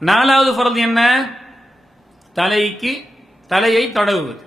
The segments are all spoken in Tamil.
நாலாவது ஃபரது என்ன? தலைக்கு தலையை தடவுவது.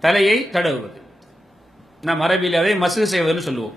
தலையை தடவுவது. நாம் அரபியில் அதை மசு செய்வதுன்னு சொல்லுவோம்.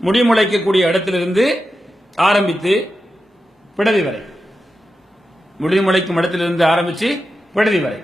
முடி முளைக்கக்கூடிய இடத்திலிருந்து ஆரம்பித்து பிடதி வரை. முடிமுளைக்கும் இடத்திலிருந்து ஆரம்பித்து பிடதி வரை.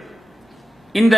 இந்த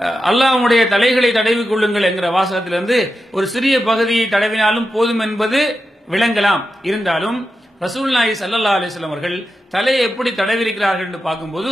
அல்லாஹ்வுடைய தலைகளை தடவி கொள்ளுங்கள் என்கிற வாசகத்திலிருந்து ஒரு சிறிய பகுதியை தடவினாலும் போதும் என்பது விளங்கலாம். இருந்தாலும் ரசூலுல்லாஹி சல்லல்லா அலிஸ்லாம் அவர்கள் தலையை எப்படி தடவிருக்கிறார்கள் என்று பார்க்கும்போது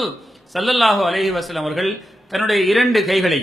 சல்லல்லாஹு அலஹி வசலம் அவர்கள் தன்னுடைய இரண்டு கைகளை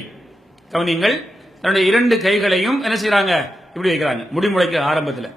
கவனியங்கள் தன்னுடைய இரண்டு கைகளையும் என்ன செய்யறாங்க இப்படி வைக்கிறாங்க. முடிமுளைக்கிற ஆரம்பத்தில்.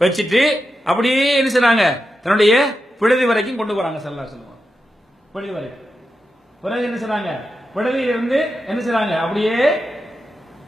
வச்சுட்டு அப்படியே என்ன செய்யறாங்க தன்னுடைய பிழதி வரைக்கும் கொண்டு போறாங்க சல்லா அலைஹி பிழதி வரைக்கும். பிறகு என்ன செய்யறாங்க பிடதியில இருந்து என்ன செய்யறாங்க அப்படியே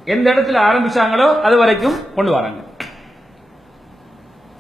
எந்த இடத்துல ஆரம்பிச்சாங்களோ அது வரைக்கும் கொண்டு வராங்க.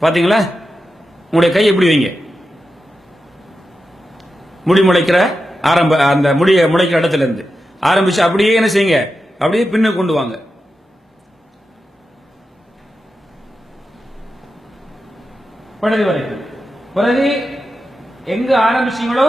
பாத்தீங்களா? உங்களுடைய கை எப்படி வைங்க? முடி முளைக்கிற ஆரம்ப அந்த முடிய முளைக்கிற இடத்துல இருந்து ஆரம்பிச்சு அப்படியே என்ன செய்யுங்க? அப்படியே பின்னு கொண்டு வாங்க. பிறகு வரைக்கும் பிறகு எங்க ஆரம்பிச்சீங்களோ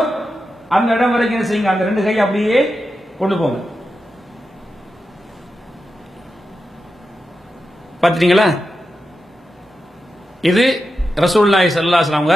அந்த இடம் வரைக்கும் என்ன செய்யுங்க? அந்த ரெண்டு கை அப்படியே கொண்டு போங்க. பார்த்துட்டீங்களா? இது ரசூல்லாய் சல்லாஸ் அவங்க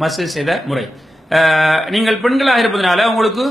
மசூத் செய்த முறை. அஹ், நீங்கள் பெண்களாக இருப்பதனால உங்களுக்கு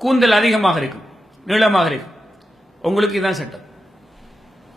கூந்தல் அதிகமாக இருக்கும் நீளமாக இருக்கும். உங்களுக்கு இதுதான் சட்டம்.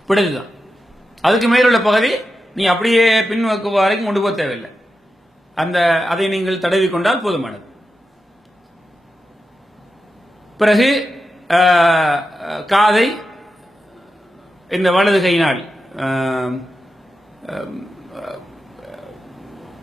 பிடிதுதான் அதுக்கு மேலுள்ள பகுதி நீ அப்படியே பின் வரைக்கும் கொண்டு போக தேவையில்லை. அந்த அதை நீங்கள் தடவி கொண்டால் போதுமானது. பிறகு காதை இந்த வலது கையினால் நாள்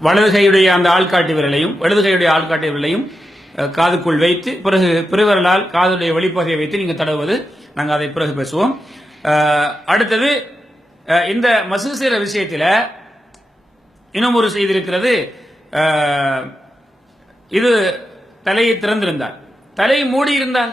வலது கையுடைய அந்த ஆள்காட்டி விரலையும் வலது கையுடைய ஆள்காட்டி விரலையும் அஹ், காதுக்குள் வைத்து பிறகு பிறவர்களால் காதுடைய வெளிப்பகுதியை வைத்து நீங்கள் தடவுவது நாங்கள் அதை பிறகு பேசுவோம். அடுத்தது அஹ், இந்த மசூ செய்கிற விஷயத்தில் இன்னும் ஒரு செய்தி இருக்கிறது. இது தலையை திறந்திருந்தால். தலை மூடி இருந்தால்.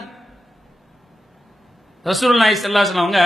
ரசூல் நாய் செல்லாசன் அவங்க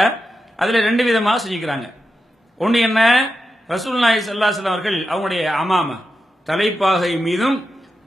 அதுல ரெண்டு விதமாக செஞ்சுக்கிறாங்க. ஒன்று என்ன? ரசூல் நாய் சல்லாஸ்லாம் அவர்கள் அவங்களுடைய அமாம தலைப்பாகை மீதும்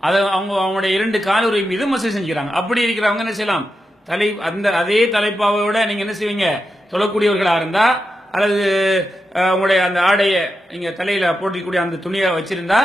அதை அவங்க அவங்களுடைய இரண்டு காலுறை மீதும் மசூல் செஞ்சுக்கிறாங்க. அப்படி இருக்கிறவங்க என்ன செய்யலாம்? தலை அந்த அதே தலைப்பாவோட நீங்க என்ன செய்வீங்க? தொழக்கூடியவர்களா இருந்தா அல்லது உங்களுடைய அந்த ஆடையை நீங்க தலையில போட்டிக்கூடிய அந்த துணியை வச்சிருந்தா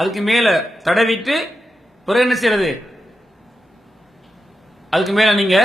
அதுக்கு மேல தடவிட்டு பிறகு என்ன செய்யறது? அதுக்கு மேல நீங்க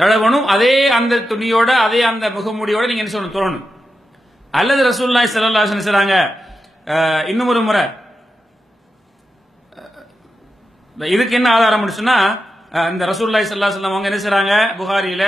தடவணும். அதே அந்த துணியோட அதே அந்த முகமூடியோட நீங்க என்ன சொல்லணும் தொடணும் அல்லது ரசூல்லாய் ஸல்லல்லாஹு அலைஹி செய்றாங்க இன்னும் ஒரு முறை. இதுக்கு என்ன ஆதாரம் சொன்னா இந்த ரசூல்லாய் ஸல்லல்லாஹு அலைஹி அவங்க என்ன செய்றாங்க புகாரியில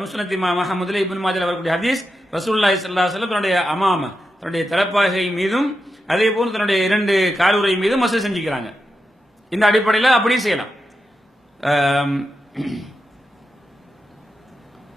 முஸ்லத்தி முஸ்னத் இமாம் மாதில் இப்னு வரக்கூடிய ஹதீஸ் ரசூல்லாய் ஸல்லல்லாஹு அலைஹி தன்னுடைய அமாம தன்னுடைய தலைப்பாகை மீதும் அதே போல் தன்னுடைய இரண்டு காலுரை மீதும் மசூல் செஞ்சுக்கிறாங்க. இந்த அடிப்படையில் அப்படியும் செய்யலாம். அஹ்,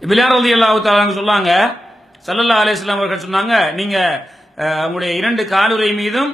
பிலார் ரதி அல்லாஹு சொன்னாங்க சல்லல்லா அலிஸ்லாம் அவர்கள் சொன்னாங்க நீங்க உங்களுடைய இரண்டு காலுரை மீதும்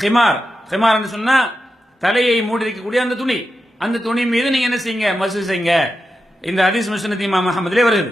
ஹிமார் ஹிமார்னு சொன்னா தலையை மூடி இருக்கக்கூடிய அந்த துணி. அந்த துணி மீது நீங்க என்ன செய்யுங்க? மசூ செய்யுங்க. இந்த ஹதீஸ் முஸ்னத் இமாம் அஹமதுலே வருது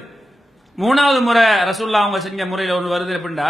மூணாவது முறை ரசூல்லா அவங்க செஞ்ச முறையில் ஒன்று வருது அப்படின்னா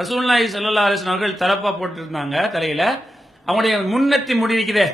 ரசூல்லா சல்லா அலிஸ்லாம் அவர்கள் தலப்பா போட்டுருந்தாங்க தலையில. அவங்களுடைய முன்னத்தி முடி இருக்குதே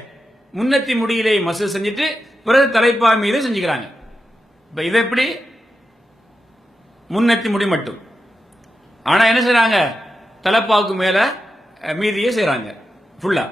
முன்னத்தி முடியிலே மசூ செஞ்சுட்டு பிறகு தலைப்பா மீது செஞ்சுக்கிறாங்க. இப்ப இது எப்படி? முன்னெத்தி முடி மட்டும். ஆனா என்ன செய்கிறாங்க தலப்பாவுக்கு மேல மீதியே செய்கிறாங்க ஃபுல்லா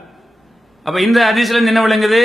அப்ப இந்த ஹதீஸ்ல என்ன விளங்குது?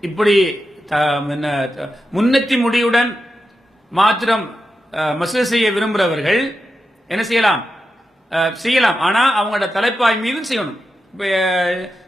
இப்படி த- என்ன, முன்னெத்தி முடியுடன் மாத்திரம் அஹ், மசூல் செய்ய விரும்புகிறவர்கள் என்ன செய்யலாம்? செய்யலாம். ஆனா அவங்களோட தலைப்பாய் மீதும் செய்யணும். இப்போ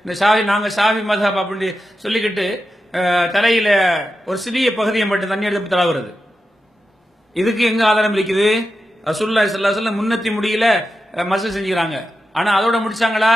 இந்த சாவி நாங்கள் சாவி மதப் அப்படின்னு சொல்லிக்கிட்டு தலையில் தலையில ஒரு சிறிய பகுதியை மட்டும் தண்ணி எடுத்து தடவுறது. இதுக்கு எங்க ஆதாரம் இருக்குது ரசூல்லா ஸல்லல்லாஹு சொல்ல முன்னத்தி முடியல மசூல் செஞ்சுக்கிறாங்க. ஆனா அதோட முடிச்சாங்களா?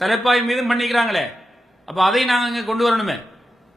தலைப்பாய் மீதும் பண்ணிக்கிறாங்களே. அப்ப அதை நாங்க இங்க கொண்டு வரணுமே.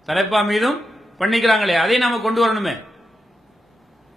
தலைப்பா மீதும் பண்ணிக்கிறாங்களே. அதை நாம கொண்டு வரணுமே.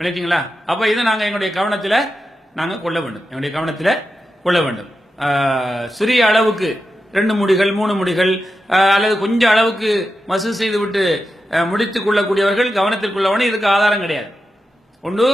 நினைச்சீங்களா அப்ப இதை நாங்க எங்களுடைய கவனத்துல நாங்க கொள்ள வேண்டும். எங்களுடைய கவனத்துல கொள்ள வேண்டும். சிறிய அளவுக்கு ரெண்டு முடிகள் மூணு முடிகள் அல்லது கொஞ்சம் அளவுக்கு மசூல் செய்து விட்டு முடித்துக் கொள்ளக்கூடியவர்கள் கவனத்தில் கொள்ளவனே இதுக்கு ஆதாரம் கிடையாது. ஒன்று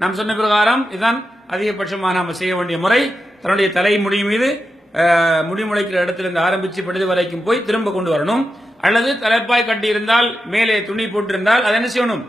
நாம் சொன்ன பிரகாரம் இதுதான் அதிகபட்சமாக நாம் செய்ய வேண்டிய முறை. தன்னுடைய தலை முடி மீது முடிமுளைக்கிற முடி முளைக்கிற இடத்திலிருந்து ஆரம்பித்து படுது வரைக்கும் போய் திரும்ப கொண்டு வரணும். அல்லது தலைப்பாய் கட்டி இருந்தால் மேலே துணி போட்டிருந்தால் அதை என்ன செய்யணும்?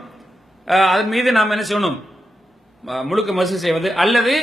அதன் மீது நாம் என்ன செய்யணும்? முழுக்க மசூ செய்வது. அல்லது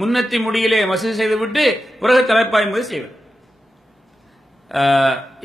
முன்னத்தி முடியிலே மசூ செய்துவிட்டு பிறகு தலைப்பாய் மீது செய்வது.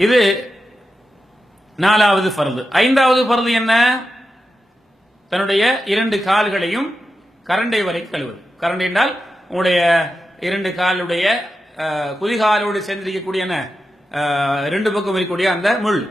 இது நாலாவது பருது ஐந்தாவது பருது என்ன? தன்னுடைய இரண்டு கால்களையும் கரண்டை வரை கழுவுது. கரண்டை என்றால் உங்களுடைய இரண்டு காலுடைய குதிகாலோடு சேர்ந்திருக்கக்கூடிய ரெண்டு பக்கம் இருக்கக்கூடிய அந்த முள்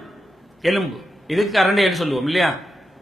எலும்பு. இது கரண்டை என்று சொல்லுவோம் இல்லையா?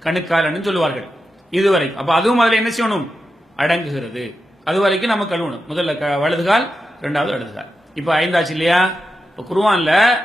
கணுக்காலன்னு சொல்லுவார்கள். இதுவரை. அப்ப அதுவும் அதில் என்ன செய்யணும்? அடங்குகிறது. அது வரைக்கும் நம்ம கழுவணும். முதல்ல க- வலது கால் ரெண்டாவது இடது இப்போ இப்ப ஐந்தாச்சு இல்லையா? இப்ப குருவான்ல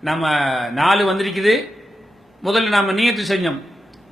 நம்ம நாலு வந்திருக்குது. முதல்ல நாம நியத்து செஞ்சோம்.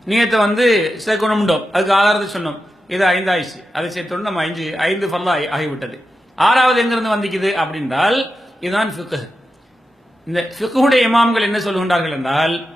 நீயத்தை வந்து சேர்க்கணும்ண்டோம் அதுக்கு ஆதாரத்தை சொன்னோம். இது ஐந்தாயிடுச்சு. அதை சேர்த்தோம் நம்ம ஐந்து ஐந்து ஃபர்லா ஆகி- ஆகிவிட்டது. ஆறாவது எங்கிருந்து வந்திக்குது அப்படின்றால் இதுதான் ஃபிக்கு இந்த ஃபிக்குடைய இமாம்கள் என்ன சொல்லுகின்றார்கள் என்றால்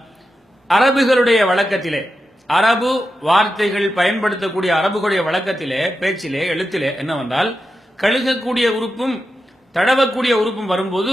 அரபுகளுடைய வழக்கத்திலே அரபு வார்த்தைகள் பயன்படுத்தக்கூடிய அரபுகளுடைய வழக்கத்திலே பேச்சிலே எழுத்திலே என்னவென்றால் கழுகக்கூடிய உறுப்பும் தடவக்கூடிய உறுப்பும் வரும்போது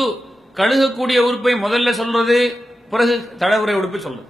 கழுகக்கூடிய உறுப்பை முதல்ல சொல்றது பிறகு தடவுரை உறுப்பு சொல்றது.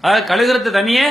அதாவது கழுகிறது தனியே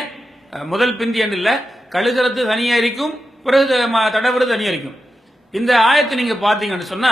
முதல் பிந்தி என்று இல்ல. கழுகிறது தனியா இருக்கும் பிறகு தடவுறது தனியா இருக்கும். இந்த ஆயத்தை நீங்க பாத்தீங்கன்னு சொன்னா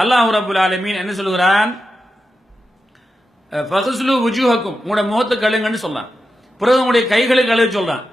அல்லாஹ் ரபுல் ஆலமீன் என்ன சொல்லுகிறான்? ஃபகஸ்லு உஜூஹக்கும் உங்களோட முகத்தை கழுங்கன்னு சொல்லலாம் பிறகு உங்களுடைய கைகளை கழுவி சொல்றான்.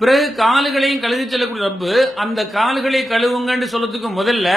பிறகு கால்களையும் கழுவி செல்லக்கூடிய ரப்பு அந்த கால்களை கழுவுங்கன்னு சொல்றதுக்கு முதல்ல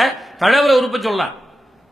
தடவுற உறுப்பை சொல்லலாம்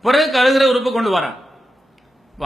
பிறகு கழுகுற உறுப்பை கொண்டு வரான்.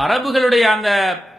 அரபுகளுடைய அந்த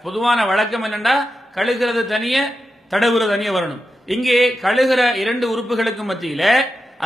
பொதுவான வழக்கம் என்னென்னா கழுகிறது தனியே தடவுற தனியாக வரணும் இங்கே கழுகிற இரண்டு உறுப்புகளுக்கு மத்தியில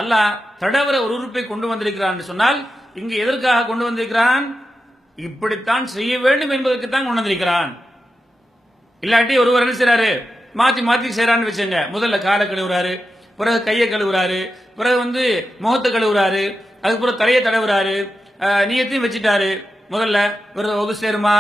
அல்லாஹ் தடவுற ஒரு உறுப்பை கொண்டு வந்திருக்கிறான் சொன்னால் இங்கு எதற்காக கொண்டு வந்திருக்கிறான்? இப்படித்தான் செய்ய வேண்டும் என்பதற்கு தான் கொண்டு வந்திருக்கிறான். இல்லாட்டி ஒருவர் என்ன செய்யறாரு மாத்தி மாத்தி செய்யறான்னு வச்சுங்க முதல்ல காலை கழுவுறாரு பிறகு கையை கழுவுறாரு பிறகு வந்து முகத்தை கழுவுறாரு அதுக்கப்புறம் தலையை தடவுறாரு நீயத்தையும் வச்சுட்டாரு. முதல்ல ஒரு சேருமா?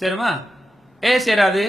சேருமா? ஏ சேராது?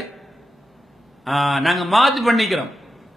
நாங்க மாத்து பண்ணிக்கிறோம்.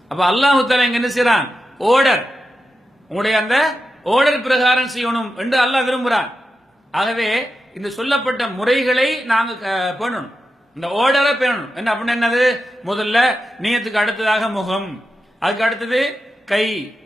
அப்ப அல்லாஹு தாலா இங்க என்ன செய்யறான் ஓர்டர் உங்களுடைய அந்த ஓர்டர் பிரகாரம் செய்யணும் என்று அல்லாஹ் விரும்புறான். ஆகவே இந்த சொல்லப்பட்ட முறைகளை நாங்க க- பேணணும். இந்த ஓர்டரை பேணணும். என்ன அப்படின்னு என்னது? முதல்ல நீயத்துக்கு அடுத்ததாக முகம். அதுக்கு அடுத்தது கை.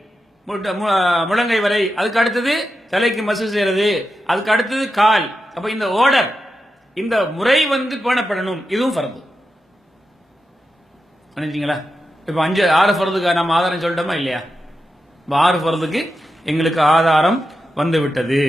முழங்கை வரை. அதுக்கு அடுத்தது தலைக்கு மசு செய்யறது. அதுக்கு அடுத்தது கால். அப்ப இந்த ஓர்டர் இந்த முறை வந்து பேணப்படணும். இதுவும் ஃபர்து நினைச்சீங்களா இப்போ அஞ்சு ஆறு ஃபரதுக்கு நம்ம ஆதாரம் சொல்லிட்டோமா இல்லையா? இப்போ ஆறு ஃபரதுக்கு எங்களுக்கு ஆதாரம் வந்து விட்டது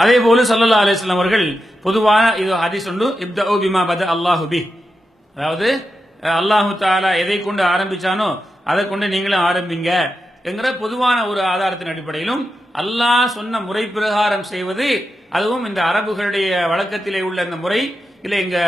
அதே போல சல்லல்லா அலிஸ்லாம் அவர்கள் பொதுவான இது ஹதீஸ் உண்டு இப்தஉ பிமா பத அல்லாஹு பி. அதாவது அல்லாஹு தாலா எதை கொண்டு ஆரம்பிச்சானோ அதை கொண்டு நீங்களும் ஆரம்பிங்க என்கிற பொதுவான ஒரு ஆதாரத்தின் அடிப்படையிலும் அல்லாஹ் சொன்ன முறை பிரகாரம் செய்வது அதுவும் இந்த அரபுகளுடைய வழக்கத்திலே உள்ள இந்த முறை இல்லை இங்க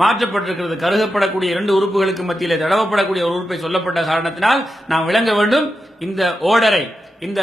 மாற்றப்பட்டிருக்கிறது கருகப்படக்கூடிய இரண்டு உறுப்புகளுக்கு மத்தியிலே தடவப்படக்கூடிய ஒரு உறுப்பை சொல்லப்பட்ட காரணத்தினால் நாம் விளங்க வேண்டும். இந்த ஓடரை இந்த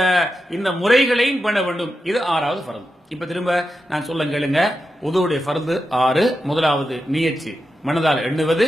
இந்த முறைகளையும் பண்ண வேண்டும். இது ஆறாவது ஃபர்து. இப்ப திரும்ப நான் சொல்ல கேளுங்க. உதவுடைய ஃபர்து ஆறு முதலாவது நியச்சு மனதால் எண்ணுவது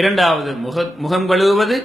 இரண்டாவது முக முகம் கழுவுவது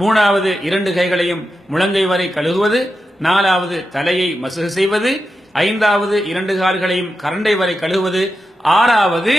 மூணாவது இரண்டு கைகளையும் முழங்கை வரை கழுகுவது நாலாவது தலையை மசுகு செய்வது ஐந்தாவது இரண்டு கால்களையும் கரண்டை வரை கழுவுவது. ஆறாவது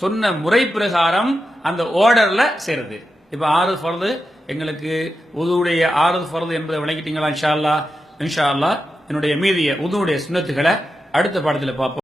சொன்ன முறை பிரகாரம் அந்த ஓர்டர்ல செய்யறது இப்ப ஆறு ஃபரது எங்களுக்கு உதுவுடைய ஆறு ஃபரது என்பதை விளங்கிட்டீங்களா இன்ஷா அல்லாஹ்? இன்ஷா அல்லாஹ் என்னுடைய மீதிய உதுவுடைய சின்னத்துகளை அடுத்த பாடத்தில் பார்ப்போம்.